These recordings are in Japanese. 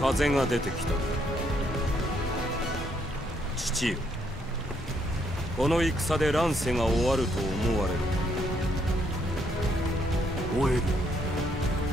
風が出てきた。父よ。この戦で乱世が終わると思われる。終える。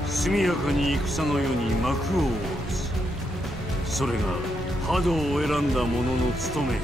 速やかに戦の世に幕を下ろす。それが波動を選んだ者の務め。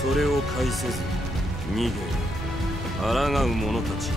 それを介せず逃げ抗う者たち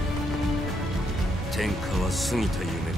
天下は過ぎた夢か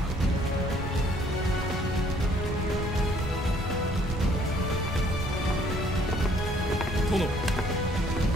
殿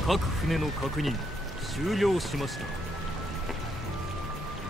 各船の確認終了しました。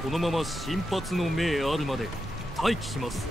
このまま新発の命あるまで待機します。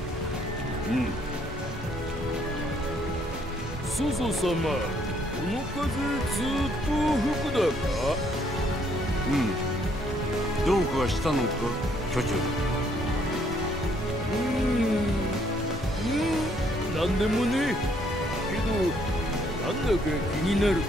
うん。ソソ様この風ずっと吹くだか？うん。どうかしたのか？巨長うーん。うん。なんでもねけどなんだか気になるかよ。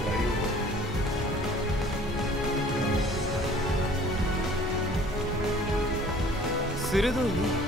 鋭いね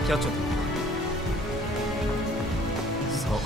キャチョ殿そう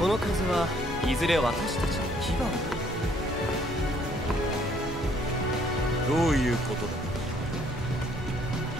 この風はいずれ私たちの牙を。どういうことだ？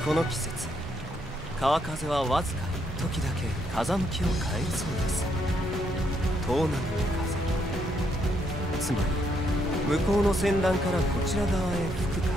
この季節川風はわずか一時だけ風向きを変えるそうです。東南の風。つまり向こうの船団からこちら側へ吹く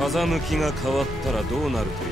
風。風向きが変わったらどうなると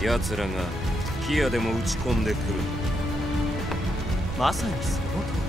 いう？奴らが火矢でも打ち込んでくる。まさにその通り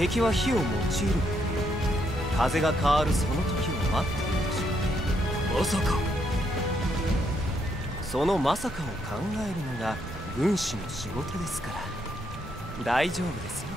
敵は火を用いる。風が変わるその時を待っているでしょう。まさか。そのまさかを考えるのが軍師の仕事ですから。大丈夫ですよ。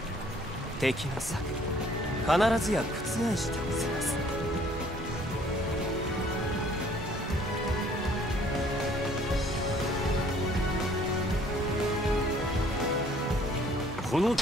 敵の策必ずや覆してみせます。この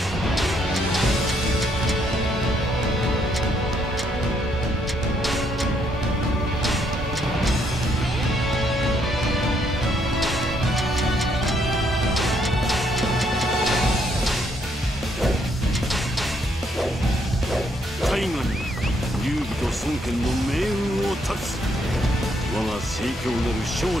が盛況なる少子を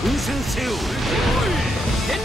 奮戦せよ伝令。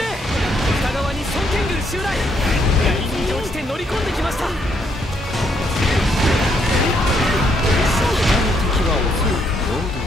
北側に孫権軍襲来ラインに乗じて乗り込んできました敵はおそらく陽動真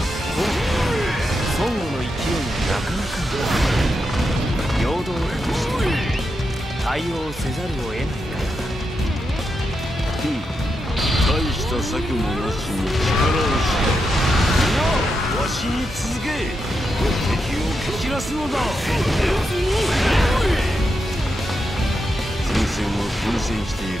前線は混戦している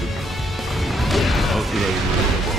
アフライのならば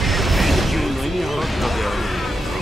敵を何払ったであろう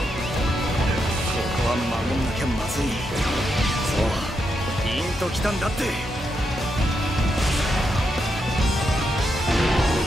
ここは守んなきゃまずいそうピンときたんだって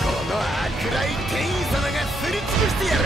この悪い天員様がすり尽くしてやる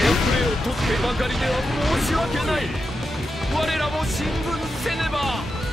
手遅れを取ってばかりでは申し訳ない。我らも進軍せねば。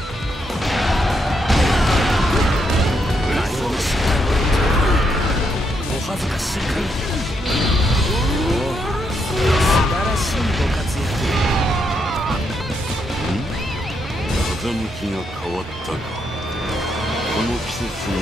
だがこの季節に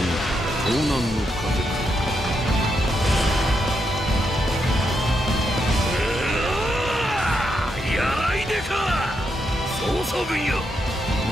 東南の風。かやらいでか。曹操軍よ。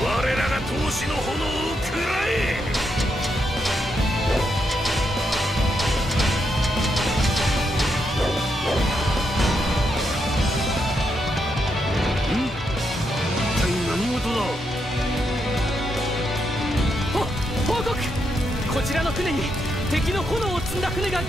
我らが闘志の炎を食ら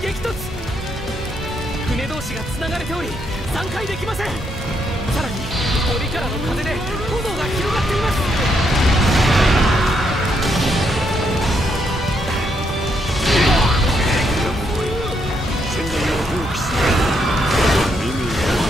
激突。船同士がつながれており散開できません。さらに森からの風で炎が広がっています。船内を放棄する海名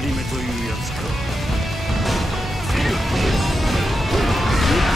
り目というやつか。日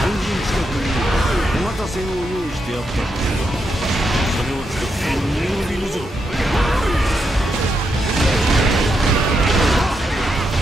本人近くに小型船を用意してあったはずだ。それを使って逃げ延びるぞ。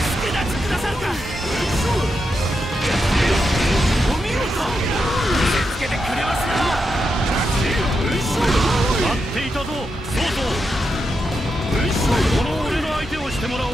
助立ちくださるか。お見事。見せつけてくれますな。待っていたぞ。そうそうこの俺の相手をしてもらおう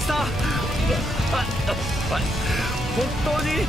した。本当に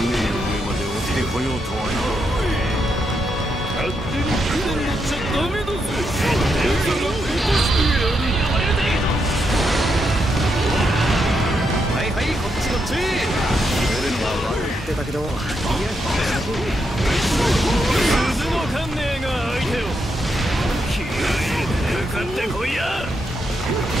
ってこいや。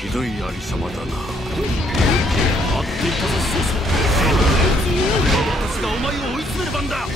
ひどいありさまだな。待っていたぞ曹操私がお前を追い詰める番だ。こ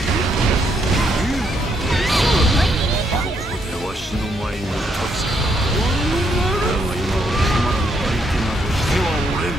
こでわしの前に立つか。だが今は貴様らの相手などしてはおれん。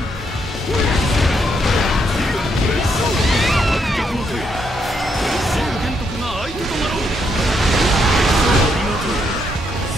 玄徳が相手となろう。ありがとう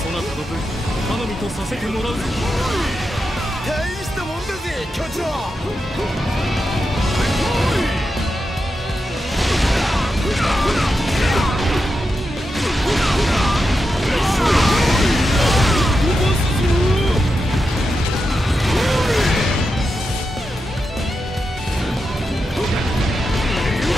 そなたの分頼みとさせてもらう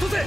とせこ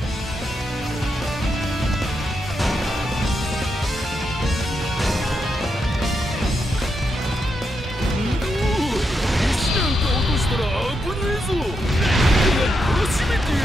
よ。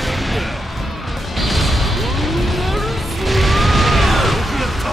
くやった。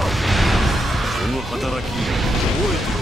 の働き覚えて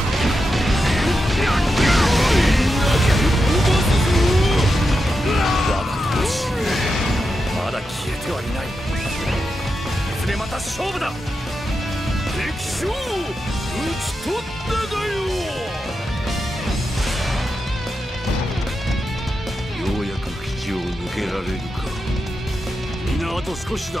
しだ。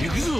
行くぞ。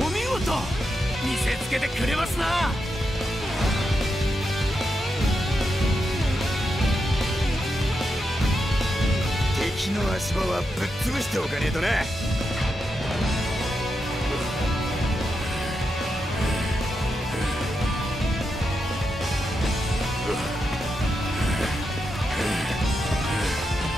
お見事。見せつけてくれますな。敵の足場はぶっ潰しておかねえとな。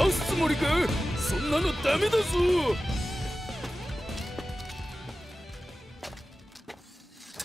曹様を倒すつもりか？そんなのダメだぞ。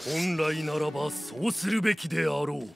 本来ならばそうするべきであろう。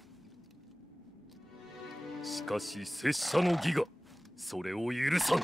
しかし拙者の義がそれを許さん。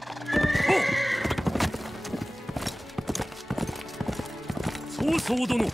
曹操殿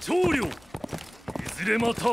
長領いずれまた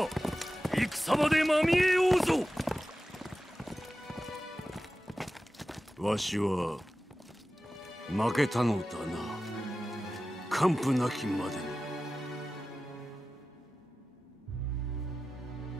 戦場でまみえようぞ。わしは負けたのだな。完膚なきまで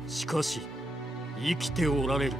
しかし生きておられる。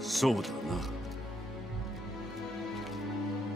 そうだな。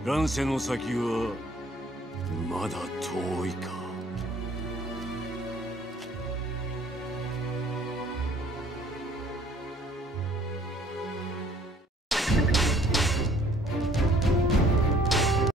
乱世の先はまだ遠いか。